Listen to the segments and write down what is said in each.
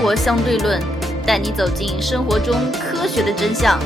活相对论》，带你走进生活中科学的真相。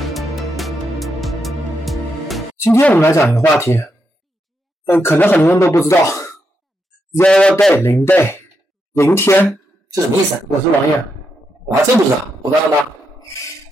今天我们来讲一个话题，嗯，可能很多人都不知道，zero day 零 day 零天是什么意思？我是王爷，我还真不知道，我告诉他，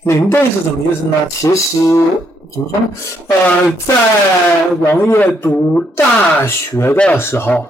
零 day 是什么意思呢？其实怎么说呢？呃，在王爷读大学的时候，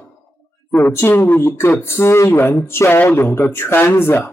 有进入一个资源交流的圈子，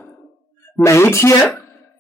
每一天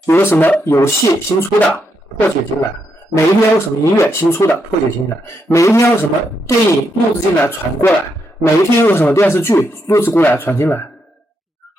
有什么游戏新出的破解进来，每一天有什么音乐新出的破解进来，每一天有什么电影录制进来传过来，每一天有什么电视剧录制过来传进来，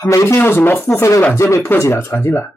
每一天有什么付费的软件被破解了传进来。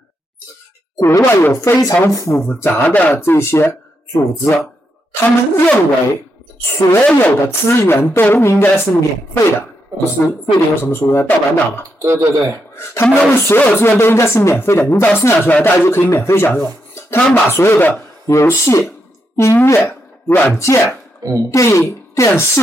国外有非常复杂的这些组织，他们认为所有的资源都应该是免费的，就是瑞典有什么所谓的盗版党嘛，对对对，他们认为所有资源都应该是免费的，你只要生产出来，大家就可以免费享用。他们把所有的游戏、音乐、软件、嗯电影、电视，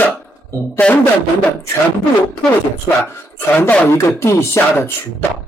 嗯等等等等，全部破解出来，传到一个地下的渠道。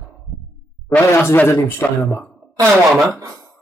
王阳是在这里渠道里面吗？暗网吗？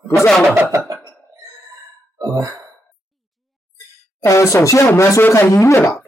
不是啊，好吧，呃，首先我们来说说看音乐吧。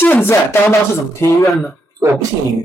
现在当当是怎么听音乐呢？我不听音乐，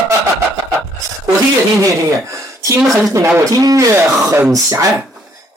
我听音乐，听音乐，听音乐，听很简单，我听音乐很狭隘，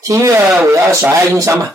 听音乐我要小爱音箱嘛，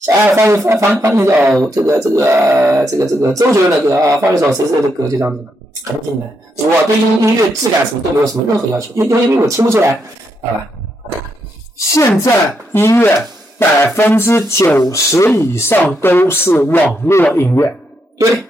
小爱放放放放一首这个这个这个这个周杰伦的歌啊，放一首谁谁的歌就这样子了，很简单。我对音音乐质感什么都没有什么任何要求，因因为因为我听不出来，好吧？现在音乐百分之九十以上都是网络音乐，对，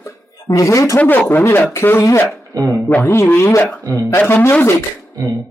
你可以通过国内的 QQ 音乐、嗯。网易云音乐、嗯。Apple Music，嗯。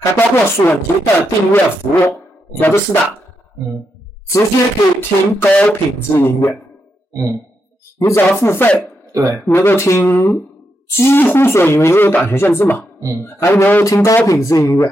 还包括索尼的订阅服务，只要这四大，嗯。直接可以听高品质音乐。嗯，你只要付费，对，能够听几乎所有音乐，因为有版权限制嘛，嗯。还能够听高品质音乐。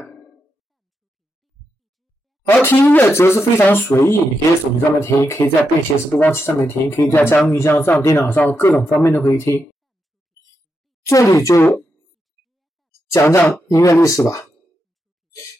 而听音乐则是非常随意，你可以在手机上面听，可以在便携式播放器上面听，可以在家用音箱上、电脑上各种方面都可以听。这里就讲讲音乐历史吧。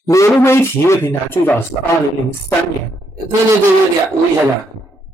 流媒体音乐平台最早是二零零三年，对对对对对，我一下讲，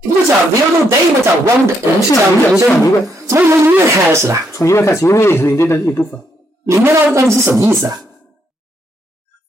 你不是讲 No Day 吗？讲 One Day，人是讲音乐，音乐，怎么从音乐开始的？从音乐开始，音乐也是音乐的一部分。里面到到底是什么意思啊？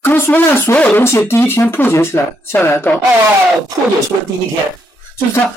刚说了，所有东西第一天破解起来下来到哦，破解出了第一天，就是他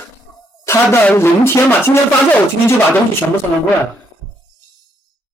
他的零天嘛，今天发售，我今天就把东西全部上传过来了。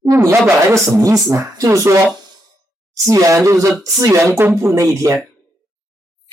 那你要表达一个什么意思呢？就是说资源，就是说资源公布的那一天，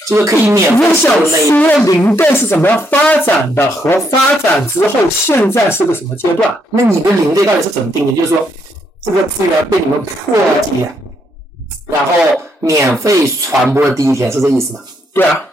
就是可以免费我想享用那一天。说零代是怎么样发展的，和发展之后现在是个什么阶段？那你的零 day 到底是怎么定的？就是说这个资源被你们破解，然后免费传播的第一天，是这意思吗？对啊，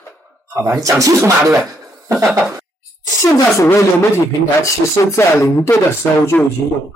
好吧，你讲清楚嘛，对不对？现在所谓流媒体平台，其实在零队的时候就已经有了。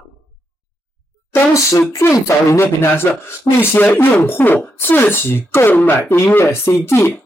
当时最早零代平台是那些用户自己购买音乐 CD，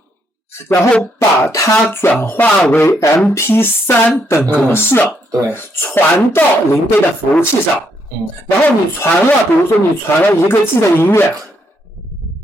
然后把它转化为 MP 3等格式。对，传到零队的服务器上，嗯，然后你传了，比如说你传了一个 G 的音乐，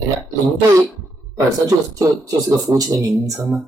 等一下，零 day 本身就就就是个服务器的名称吗？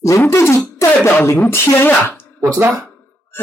零倍就代表零天呀，我知道，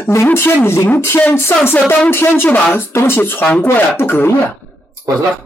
零天你零天上市的当天就把东西传过来，不隔夜啊，我知道，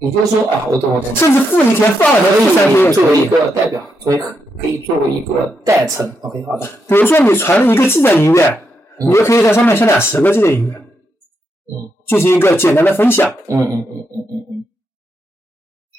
你就说啊，我懂我懂，甚至负一天放了第三天可以作为一。个代表，作为可可以作为一个代称。OK，好的，比如说你传了一个 G 的音乐，你就可以在上面下载十个 G 的音乐，嗯进行一个简单的分享。嗯嗯嗯嗯嗯嗯，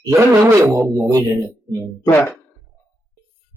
人人为我，我为人人。嗯对，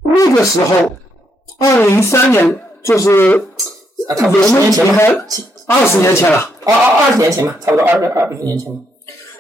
那个时候，二零零三年就是啊，差不多流媒体十年前嘛，还二十年前了。二二二十年前吧，差不多二二二十年前嘛。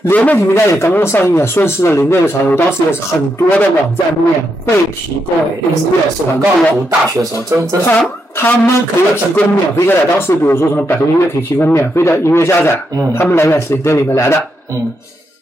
流媒体平台也刚刚上映啊，顺势的零类的潮流，当时也是很多的网站免费提供音乐是我刚读大学的时候，真真是他他们可以提供免费下载，当时比如说什么百度音乐可以提供免费的音乐下载，嗯他们来源是零类里面来的。嗯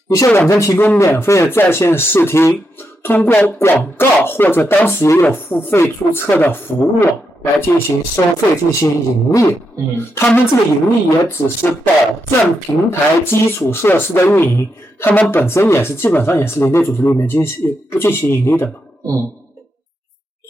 一些网站提供免费的在线试听，通过广告或者当时也有付费注册的服务，来进行收费、进行盈利。嗯他们这个盈利也只是保证平台基础设施的运营，他们本身也是基本上也是零内组织里面进行不进行盈利的嘛。嗯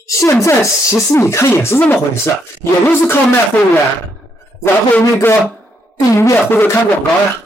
现在其实你看也是这么回事，也就是靠卖会员，然后那个订阅或者看广告呀。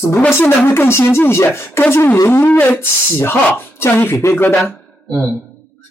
只不过现在会更先进一些，根据你的音乐喜好向你匹配歌单。嗯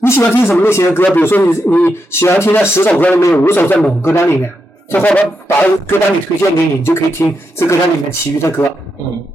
你喜欢听什么类型的歌？比如说你你喜欢听的十首歌里面有五首在某个歌单里面，这会把把歌单里推荐给你，你就可以听这歌单里面其余的歌。嗯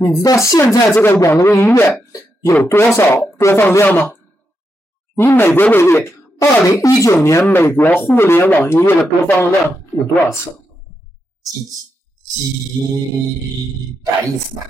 你知道现在这个网络音乐有多少播放量吗？以美国为例，二零一九年美国互联网音乐的播放量有多少次？几几百亿次吧，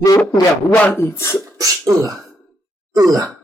有两万亿次。呃呃，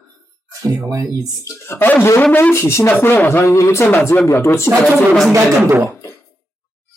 两万亿次，而流媒体现在互联网上因为正版资源比较多，基本那上中国不是应该更多？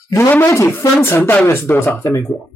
流媒体分成大约是多少？在美国？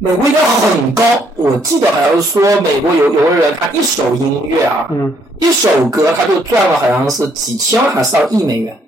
美国应该很高，我记得好像是说美国有有个人他一首音乐啊，嗯一首歌他就赚了好像是几千万还是上亿美元，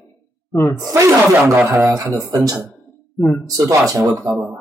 嗯非常非常高，他的他的分成嗯。是多少钱我也不知道多少。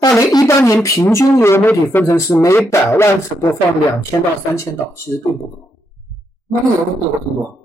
二零一八年平均流媒体分成是每百万次播放两千到三千刀，其实并不高。那那个多多多多，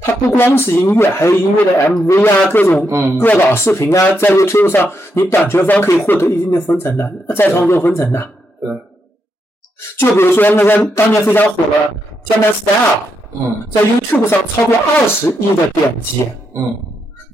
它不光是音乐，还有音乐的 MV 啊，各种嗯恶搞视频啊，在 YouTube 上，你版权方可以获得一定的分成的，再创作分成的。对，就比如说那个当年非常火的《江南 Style》，嗯在 YouTube 上超过二十亿的点击，嗯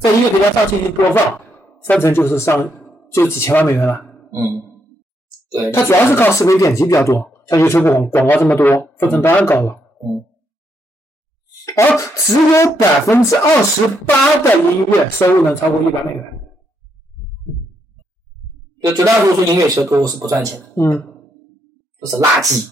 在音乐平台上进行播放，分成就是上就几千万美元了。嗯，对，它主要是靠视频点击比较多，像 YouTube 广广告这么多，分成当然高了。嗯而只有百分之二十八的音乐收入能超过一百美元。就绝大多数音乐其实都是不赚钱的，嗯，都是垃圾。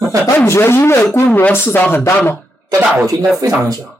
那你觉得音乐规模市场很大吗？不大，我觉得应该非常小，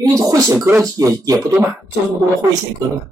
因为会写歌的也也不多嘛，就这么多会写歌的嘛。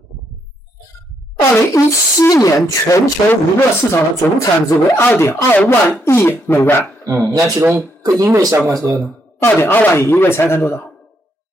二零一七年全球娱乐市场的总产值为二点二万亿美元，嗯，那其中跟音乐相关是多少呢？二点二万亿，音乐财产多少？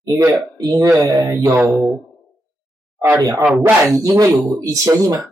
音乐音乐有二点二万亿，音乐有一千亿吗？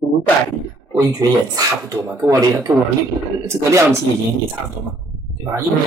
五百亿。我也觉得也差不多嘛，跟我量跟我量这个量级已经也差不多嘛，对吧？因为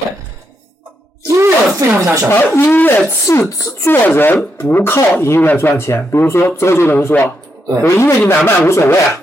音乐非常非常小，而音乐制作人不靠音乐赚钱，比如说周杰伦说：“我音乐你买不买无所谓啊，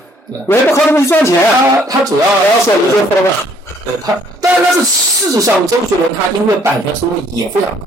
我也不靠这个去赚钱啊。他他主要”然后说你就疯了。对他，但是但是事实上，周杰伦他音乐版权收入也非常高，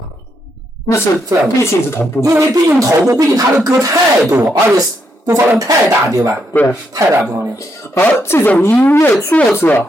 那是这样，毕竟是同步。因为毕竟同步，毕竟他的歌太多，而且播放量太大，对吧？对，太大播放量。而这种音乐作者，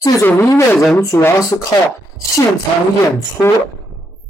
这种音乐人主要是靠现场演出、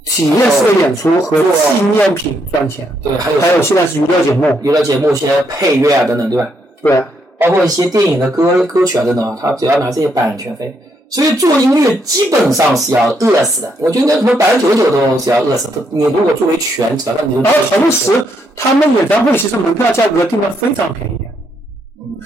体验式的演出和纪念品赚钱。对，还有还有现在是娱乐节目，娱乐节目一些配乐啊等等，对吧？对，包括一些电影的歌歌曲啊等等啊，他只要拿这些版权费，所以做音乐基本上是要饿死的。我觉得可能百分之九十九都是要饿死的。你如果作为全职，那你就然后同时，他们演唱会其实门票价格定的非常便宜，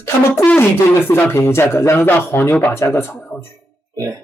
他们故意定一个非常便宜的价格，然后让黄牛把价格炒上去。对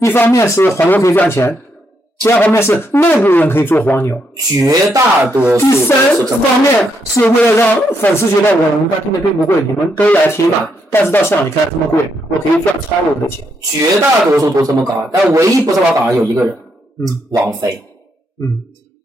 一方面是黄牛可以赚钱，第二方面是内部人可以做黄牛，绝大多数第三方面是为了让粉丝觉得我们家听的并不贵，你们都来听嘛。但是到现场你看这么贵，我可以赚超额的钱。绝大多数都这么搞，但唯一不这么搞的有一个人，嗯王菲。嗯，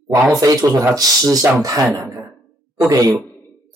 王菲做出她吃相太难看，不给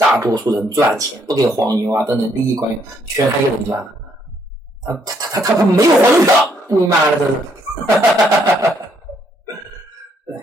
大多数人赚钱，不给黄牛啊等等利益关系，全他一个人赚了。他他他他他没有黄牛票，你妈的，真是！对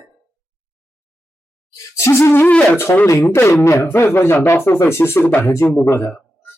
其实音乐从零对免费分享到付费，其实是个版权进步过程。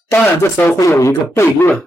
当然，这时候会有一个悖论，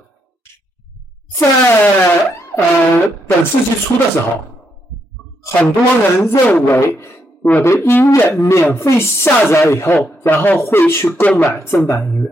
在呃本世纪初的时候，很多人认为我的音乐免费下载以后，然后会去购买正版音乐，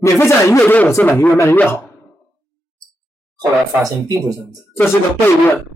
免费下载音乐多，我正版音乐卖的越好，后来发现并不是这样子。这是个悖论。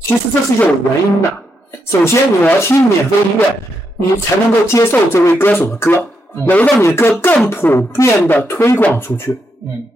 其实这是有原因的。首先，你要听免费音乐，你才能够接受这位歌手的歌，能够让你的歌更普遍的推广出去，嗯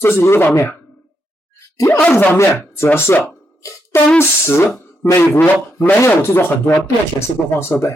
这是一个方面。第二个方面则是当时美国没有这种很多便携式播放设备，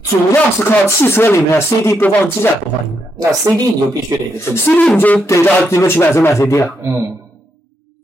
主要是靠汽车里面的 CD 播放机来播放音乐。那 CD 你就必须得。CD 你就得到你们去买正版 CD 了。嗯，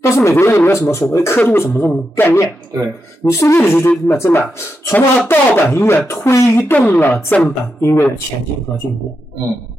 但是美国人也没有什么所谓刻度什么这种概念，对，你 CD 你就去买正版，从而盗版音乐推动了正版音乐的前进和进步。嗯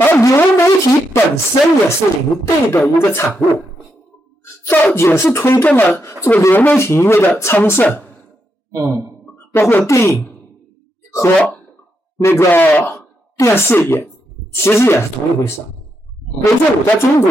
而流媒体本身也是零对的一个产物，这也是推动了这个流媒体音乐的昌盛，嗯包括电影和那个电视也其实也是同一回事。比如说我在中国，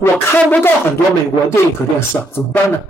我看不到很多美国电影和电视，怎么办呢？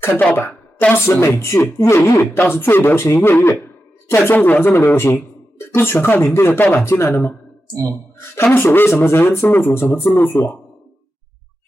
看盗版。当时美剧、越狱，当时最流行的越狱，在中国这么流行，不是全靠零对的盗版进来的吗？嗯他们所谓什么人人字幕组、什么字幕组、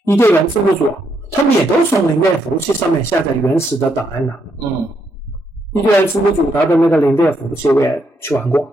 伊甸园字幕组，他们也都是从零电服务器上面下载原始的档案的。嗯伊甸园字幕组它的那个零电服务器我也去玩过，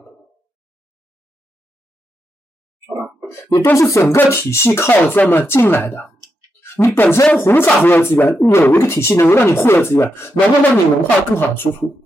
好吧？你都是整个体系靠这么进来的。你本身无法获得资源，有一个体系能够让你获得资源，能够让你文化更好的输出。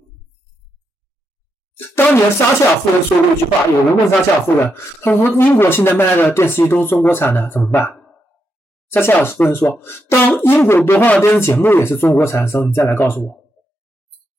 当年撒切尔夫人说过一句话，有人问撒切尔夫人，他说英国现在卖的电视机都是中国产的，怎么办？撒切尔夫人说，当英国播放的电视节目也是中国产的时候，你再来告诉我。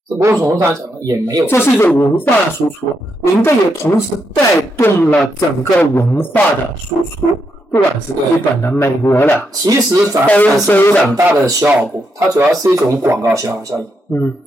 这某种程度上讲也没有。这是一种文化输出，林贝也同时带动了整个文化的输出，不管是日本的、美国的，其实反而是有很大的效果，它主要是一种广告效效应。嗯。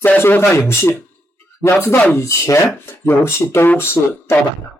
再来说说看游戏，你要知道以前游戏都是盗版的，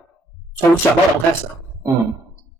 从小霸王开始，嗯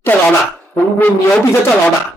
断老板，我我牛逼的断老板，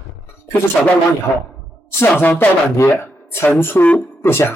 推出小霸王以后，市场上盗版碟层出不穷，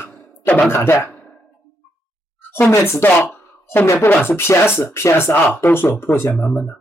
盗版卡带，后面直到后面不管是 PS、PS2 都是有破解版本的，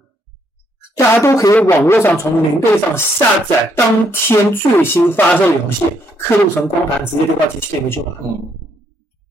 大家都可以网络上从零队上下载当天最新发售的游戏，刻录成光盘，直接丢到机器里面去玩。嗯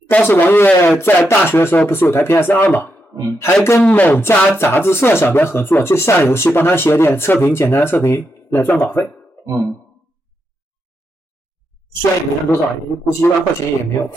当时王爷在大学的时候不是有台 PS2 吗？嗯还跟某家杂志社小编合作，就下游戏帮他写点测评，简单测评来赚稿费。嗯虽然也没赚多少，估计一万块钱也没有，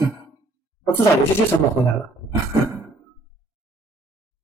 那至少游戏机成本回来了，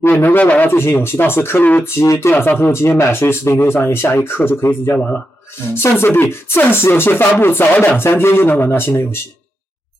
也能够玩到最新游戏。当时刻录机电脑上刻录机买，随时零队上一下一刻就可以直接玩了，嗯，甚至比正式游戏发布早两三天就能玩到新的游戏。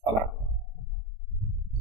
好吧，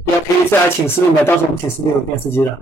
也可以在寝室里面，当时我们寝室里有电视机的，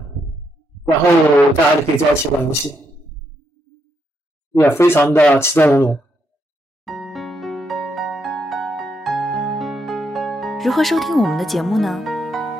然后大家就可以在一起玩游戏，也非常的其乐融融。如何收听我们的节目呢？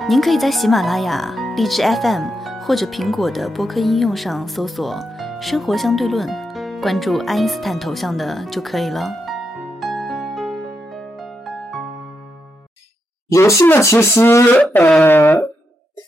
您可以在喜马拉雅、荔枝 FM 或者苹果的播客应用上搜索“生活相对论”，关注爱因斯坦头像的就可以了。游戏呢，其实呃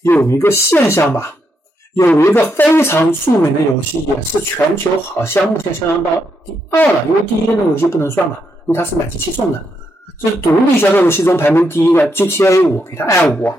有一个现象吧，有一个非常著名的游戏，也是全球好像目前销量到第二了，因为第一的游戏不能算嘛，因为它是买机器送的。就是独立销售游戏中排名第一的 GTA 五，给它爱五，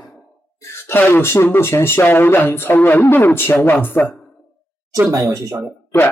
它的游戏目前销量已经超过六千万份。正版游戏销量。对，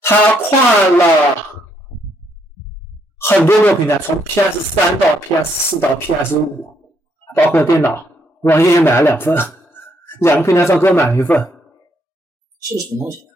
它跨了很多个平台，从 PS 三到 PS 四到 PS 五，包括电脑，网页也买了两份，两个平台上各买了一份，是什么东西？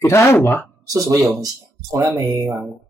给他 i 五啊，是什么游戏？从来没玩过。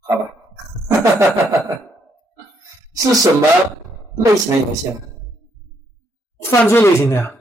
好吧，是什么类型的游戏呢？犯罪类型的呀。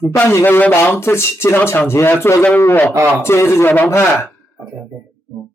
你扮演个流氓，在街上抢劫、做任务啊建立自己的帮派。，OK OK，嗯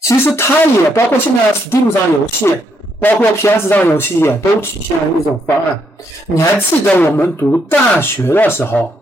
其实它也包括现在 Steam 上游戏，包括 PS 上游戏，也都体现了一种方案。你还记得我们读大学的时候，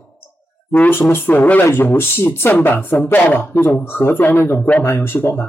有什么所谓的游戏正版风暴吗？那种盒装那种光盘游戏光盘，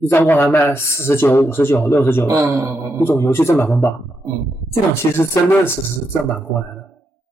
一张光盘卖四十九、五十九、六十九嗯嗯嗯一种游戏正版风暴。嗯这种其实真的是是正版过来的。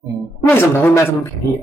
嗯，为什么它会卖这么便宜？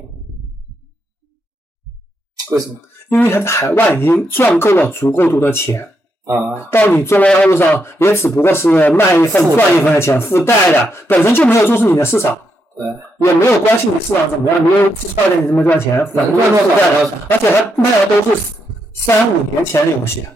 为什么？因为它在海外已经赚够了足够多的钱。啊，到你中国大陆上也只不过是卖一份赚一份的钱，附带的本身就没有重视你的市场。对，也没有关心你市场怎么样，你又赚钱你怎么赚钱，反正都是这样，而且它卖的都是三五年前的游戏，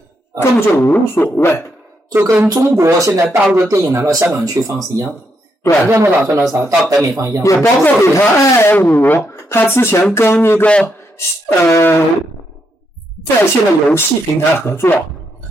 根本就无所谓。就跟中国现在大陆的电影拿到香港去放是一样的，对，赚多少赚多少，到北美方一样。也包括给他 I 五，他之前跟那个呃在线的游戏平台合作，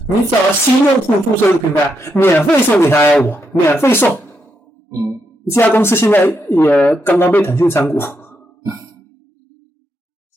你只要新用户注册一个平台，免费送给他 I 五，免费送。嗯，这家公司现在也刚刚被腾讯参股，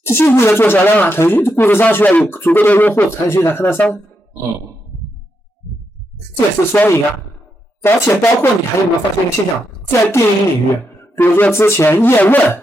这就是为了做销量啊！腾讯估值上去了，有足够的用户，腾讯才看得上。嗯。这也是双赢啊！而且包括你还有没有发现一个现象，在电影领域，比如说之前《叶问》《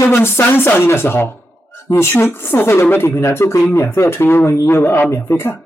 叶问三》上映的时候，你去付费的媒体平台就可以免费的推《叶问一》《叶问二》免费看，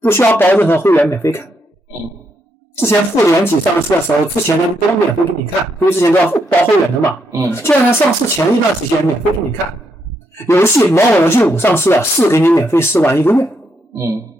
不需要包任何会员免费看。嗯。之前《复联几》上市的时候，之前的都免费给你看，因为之前都要包会员的嘛。嗯。现在它上市前一段时间免费给你看，游戏《某某游戏五》上市了，是给你免费试玩一个月。嗯。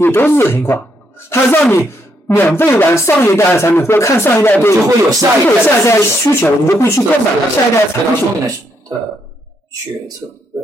也都是这个情况。它让你免费玩上一代的产品，或者看上一代电影，就会有下一代下一代需求，你就会去购买它下一代产品的的决策。对，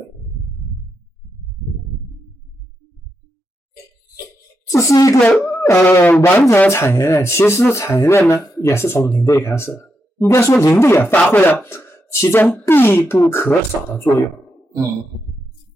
这是一个呃完整的产业链。其实产业链呢，也是从零队开始的。应该说，零队也发挥了其中必不可少的作用。嗯，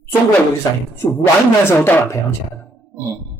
中国游戏产业是完全是由盗版培养起来的。嗯。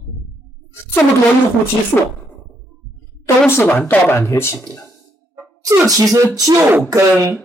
这么多用户基数，都是玩盗版碟起步的。这其实就跟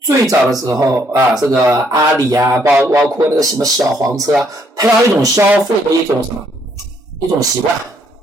最早的时候啊，这个阿里啊，包包括那个什么小黄车啊，培养一种消费的一种什么一种习惯。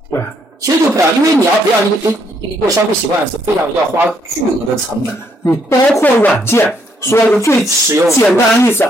对，其实就培养，因为你要培养一个一一个消费习惯是非常要花巨额的成本。你包括软件，说一个最实用简单的例子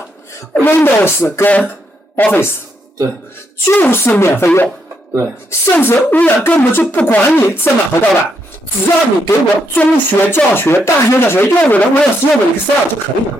，Windows 跟 Office，对，就是免费用。对，甚至微软根本就不管你正版和盗版，只要你给我中学教学、大学教学用我的 Windows 用我的 Excel 就可以了。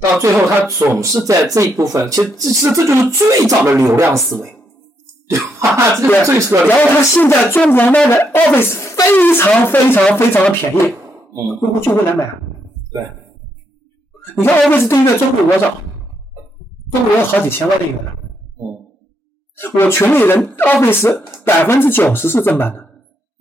到最后，他总是在这一部分，其实这其实这就是最早的流量思维，对吧？这个最初的。然后他现在中国卖的 Office 非常非常非常的便宜，嗯，用户就会来买。对，你看 Office 订阅中国多少？中国有好几千万订阅了。我群里人 Office 百分之九十是正版的，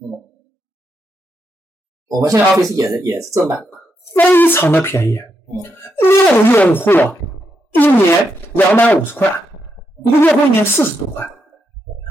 嗯，我们现在 Office 也是也是正版的，非常的便宜，嗯，六用户一年两百五十块，一个用户一年四十多块，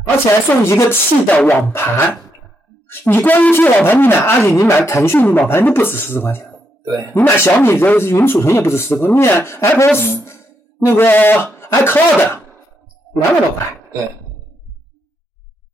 而且还送一个 T 的网盘，你光一 T 网盘，你买阿里，你买腾讯的网盘就不止四十块钱，对，你买小米的云储存也不止十块，你买 Apple 那个 iCloud 两百多块。对，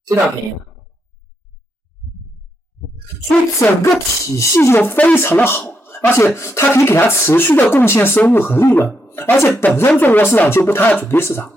非常便宜，所以整个体系就非常的好，而且它可以给它持续的贡献收入和利润，而且本身中国市场就不它的主力市场。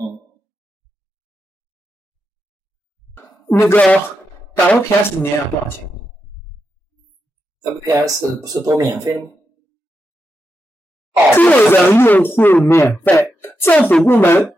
嗯，那个 WPS 年要多少钱？WPS 不是都免费吗？个人用户免费，政府部门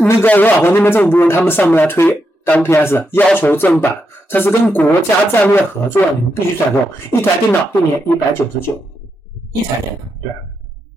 那个我老婆那边政府部门，他们上面来推 WPS，要求正版，这是跟国家战略合作，你们必须采购。一台电脑一年一百九十九，一台电脑，对，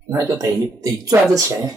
那就得得赚这钱。呀，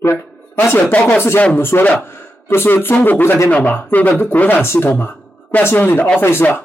对，而且包括之前我们说的，就是中国国产电脑嘛，用的国产系统嘛，国产系统里的 Office，啊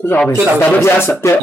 不是 Office，WPS，对。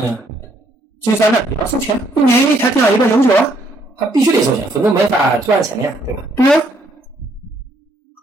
金山的也要收钱，一年一台电脑一百九十九啊，他必须得收钱，否则没法赚钱的呀，对吧？对啊，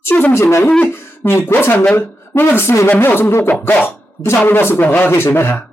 就这么简单，因为你国产的 Windows 里面没有这么多广告，不像 Windows 广告可以随便弹。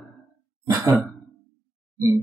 嗯，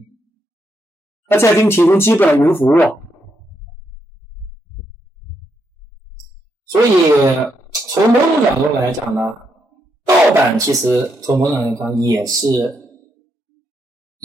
而且给你提供基本的云服务。所以从某种角度来讲呢，盗版其实从某种角度上也是。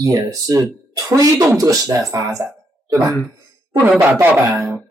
也是推动这个时代发展，对吧？不能把盗版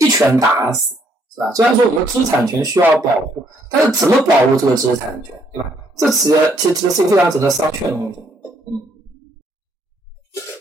一拳打死，是吧？虽然说我们知识产权需要保护，但是怎么保护这个知识产权，对吧？这其实其实是一个非常值得商榷的问题。嗯。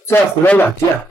再回到软件，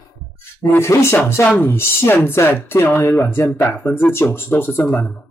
你可以想象你现在电脑里软件百分之九十都是正版的吗？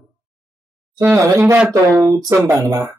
现在软件应该都正版的吧？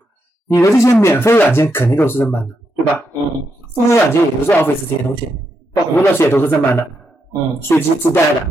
你的这些免费软件肯定都是正版的。对吧？嗯付费软件也就是 Office 这些东西，包括 Windows 也都是正版的，嗯随机自带的，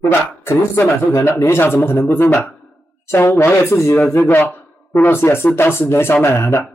对吧？肯定是正版授权的。联想怎么可能不正版？像王爷自己的这个 Windows 也是当时联想买来的，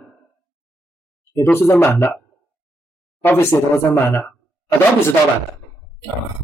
也都是正版的，Office 也都是正版的，Adobe 是盗版的，啊，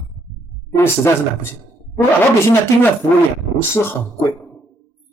因为实在是买不起。不过 Adobe 现在订阅服务也不是很贵，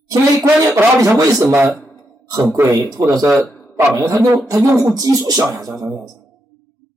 因为关键 Adobe 它为什么很贵，或者说盗版？因为它用它用户基数小呀，这样这样子，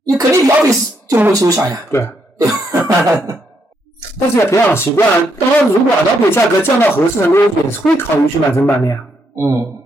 你肯定比 Office 用户基数小呀，对。但是也培养习惯。当然，如果 Adobe 价格降到合适程度，也是会考虑去买正版的呀。嗯，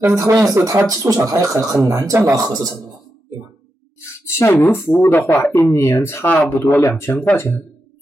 但是它关键是它基数小，它也很很难降到合适程度，对吧？像云服务的话，一年差不多两千块钱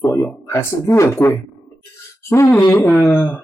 左右，还是略贵。所以，呃，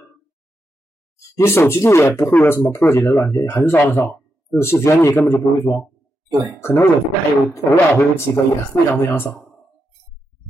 你手机里也不会有什么破解的软件，很少很少。就是觉得你根本就不会装，对，可能我这边还有偶尔会有几个，也非常非常少。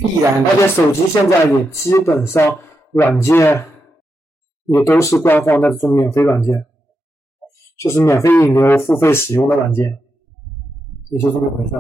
必然的而且手机现在也基本上软件也都是官方的这种免费软件，就是免费引流、付费使用的软件，也就这么回事。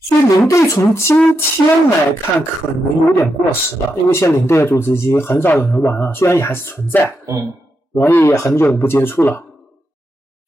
所以零 day 从今天来看可能有点过时了，因为现在零 day 的组织已经很少有人玩了，虽然也还是存在，嗯王爷也很久不接触了。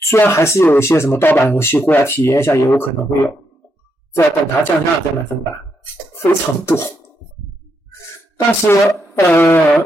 虽然还是有一些什么盗版游戏过来体验一下，也有可能会有，再等它降价再买正版，非常多。但是呃，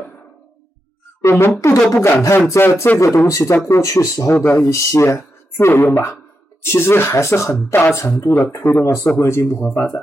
我们不得不感叹，在这个东西在过去时候的一些作用吧，其实还是很大程度的推动了社会进步和发展。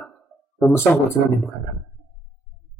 我们生活真的离不开它。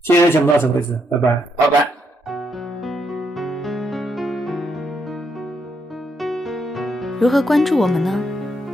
今天的节目到此为止，拜拜。拜拜。如何关注我们呢？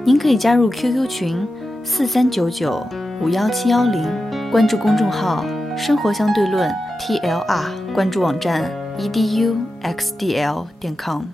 您可以加入 QQ 群四三九九五幺七幺零，关注公众号“生活相对论 ”TLR，关注网站 eduxdl 点 com。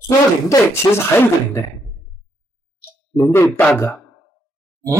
说到零 day，其实还有一个零 day，零 day bug。嗯，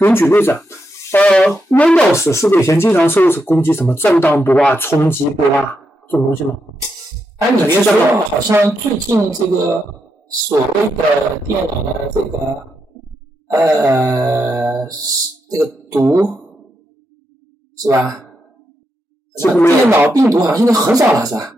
给你举例子，呃，Windows 是不是以前经常受攻击什么震荡波啊、冲击波啊这种东西吗？按理说，好像最近这个所谓的电脑的这个呃这个毒是吧？几乎没有电脑病毒好像现在很少了，是吧？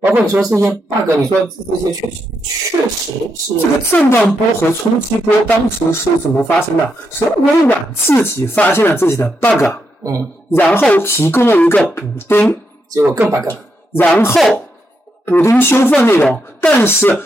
包括你说这些 bug，你说这些确实确实是这个震荡波和冲击波当时是怎么发生的？是微软自己发现了自己的 bug，嗯，然后提供了一个补丁，结果更 bug 了。然后补丁修复内容，但是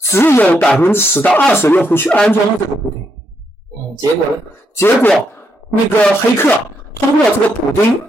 只有百分之十到二十用户去安装了这个补丁。嗯，结果呢？结果那个黑客通过这个补丁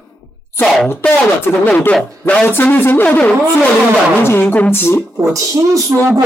找到了这个漏洞，然后针对这个漏洞做了一个软件进行攻击。我听说过，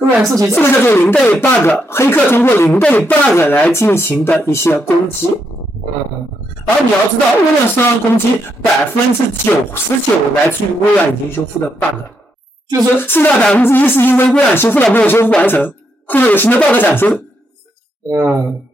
微软自己这个叫做零倍 bug，黑客通过零倍 bug 来进行的一些攻击。嗯而你要知道，微软身上攻击百分之九十九来自于微软已经修复的 bug，就是剩下百分之一是因为微软修复了没有修复完成，或者有新的 bug 产生。嗯，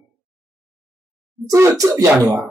这个这个比较牛啊！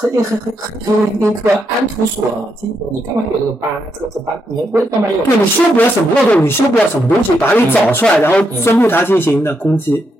黑黑黑黑黑黑客安图索，这个你干嘛有这个疤？这个这疤，你为干嘛有？对你修补了什么漏洞，你修补了什么东西，把它给找出来，然后针对它进行的攻击。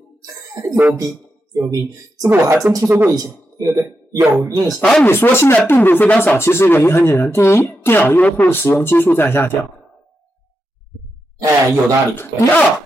牛逼牛逼！这个我还真听说过以前，对对对，有印象。而你说现在病毒非常少，其实原因很简单：第一，电脑用户使用基数在下降；哎，有道理。第二，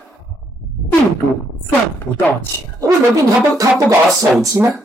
病毒赚不到钱。为什么病毒它不它不搞手机呢？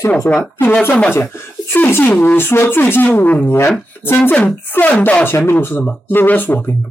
听我说完，病毒要赚到钱。最近你说最近五年真正赚到钱病毒是什么？勒索病毒，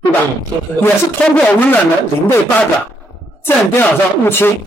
对吧？嗯。也是通过微软的零倍 bug 在你电脑上入侵，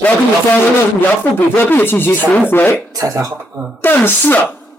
然后给你装你要付比特币进行赎回。才才好，嗯，但是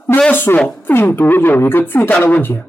勒索病毒有一个最大的问题，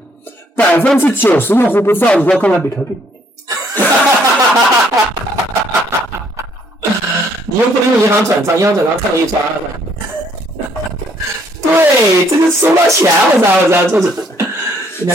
百分之九十用户不知道如何购买比特币。你又不能用银行转账，银行转账太容易抓了吧？对，这个收到钱，我操，我操，这是。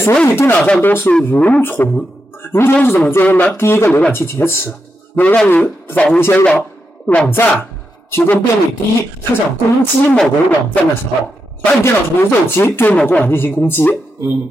所以电脑上都是蠕虫，蠕虫是怎么作用呢？第一个，浏览器劫持，能让你访问一些网网站，提供便利。第一，他想攻击某个网站的时候，把你电脑成为肉鸡，对某个网进行攻击，嗯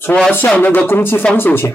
从而向那个攻击方收钱。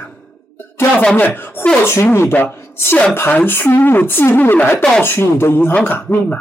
第二方面，获取你的键盘输入记录来盗取你的银行卡密码。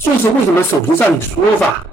这是为什么手机上你输入法，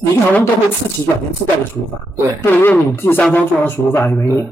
银行都会自己软件自带的输入法，对，不能用你第三方做的输入法的原因。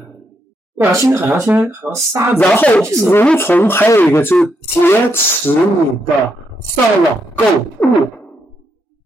对啊，现在好像现在好像杀然后蠕虫还有一个就是劫持你的上网购物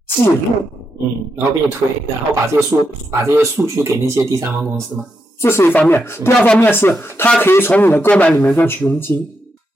记录，嗯，然后给你推，然后把这些数把这些数据给那些第三方公司嘛。这是一方面。第二方面是它可以从你的购买里面赚取佣金。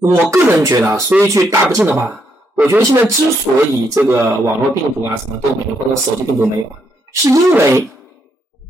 我个人觉得啊，说一句大不敬的话，我觉得现在之所以这个网络病毒啊什么都没有，或者手机病毒没有，是因为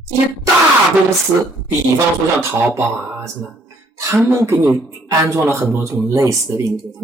这些大公司，比方说像淘宝啊什么，他们给你安装了很多这种类似的病毒，他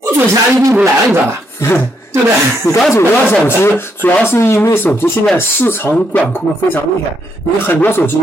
不准其他的病毒来了，你知道吧？对不对？你刚才说手机，主要是因为手机现在市场管控的非常厉害，你很多手机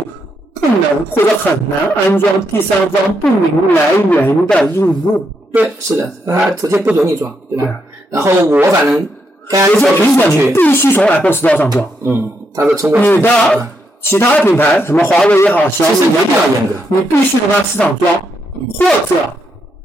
不能或者很难安装第三方不明来源的应用。对，是的，他直接不准你装，对吧？对然后我反正刚才比如说苹果，你去，必须从 Apple Store 上装。嗯，它是从你的其他品牌，什么华为也好，小其实米也定要严格，你必须从它市场装，或者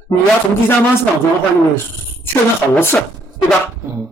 你要从第三方市场装的话，你得确认好多次，对吧？嗯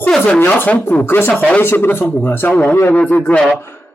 或者你要从谷歌，像华为其实不能从谷歌，像王爷的这个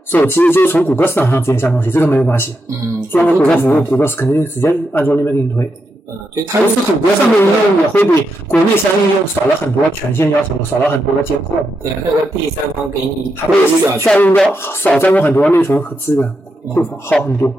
手机就是从谷歌市场上直接下东西，这个没有关系。嗯，装个谷歌服务，谷歌是肯定直接安装那边给你推。嗯，对，它就是很多上面应用也会比国内相应用少了很多权限要求，少了很多的监控，对，它有个第三方给你它会去，占用到少占用很多内存和资源，会好很多。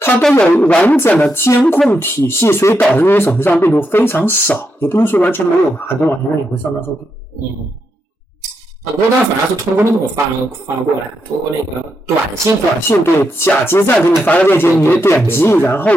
它都有完整的监控体系，所以导致你手机上病毒非常少，也不能说完全没有，很多网站上也会上当受骗。嗯，很多它反而是通过那种发发过来，通过那个短信短信对假基站给你发个链接，你点击，然后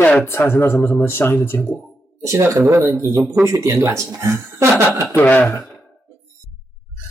再产生了什么什么相应的结果。现在很多人已经不会去点短信了。对，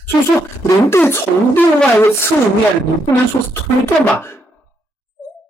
所以说零队从另外一个侧面，你不能说是推动吧，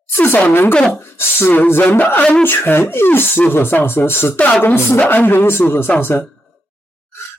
至少能够使人的安全意识有所上升，使大公司的安全意识有所上升。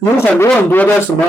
有很多很多的什么，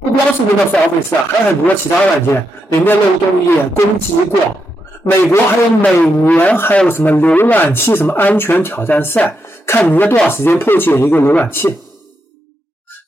不光是 Windows Office 啊，还有很多其他软件里面漏洞也攻击过。美国还有每年还有什么浏览器什么安全挑战赛，看你在多少时间破解一个浏览器。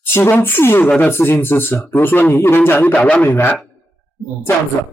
提供巨额的资金支持，比如说你一人奖一百万美元，嗯这样子，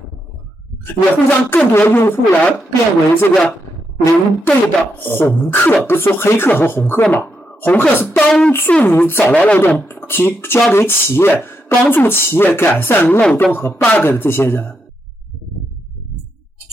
也会让更多用户来变为这个零倍的红客，不是说黑客和红客嘛？红客是帮助你找到漏洞，提交给企业，帮助企业改善漏洞和 bug 的这些人，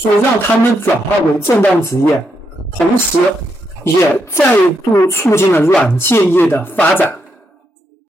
所以让他们转化为正当职业，同时也再度促进了软件业的发展。